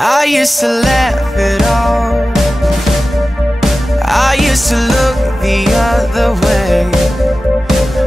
I used to laugh it off I used to look the other way.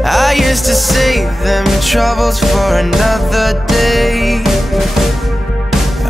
I used to save them troubles for another day.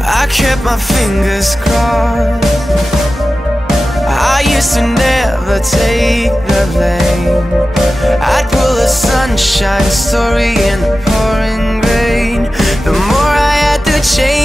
I kept my fingers crossed. I used to never take the blame. I'd pull a sunshine story in the pouring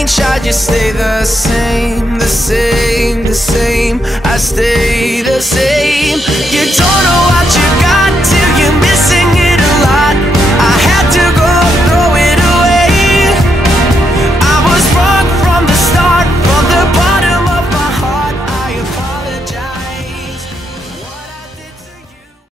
I just stay the same The same, the same, I stay the same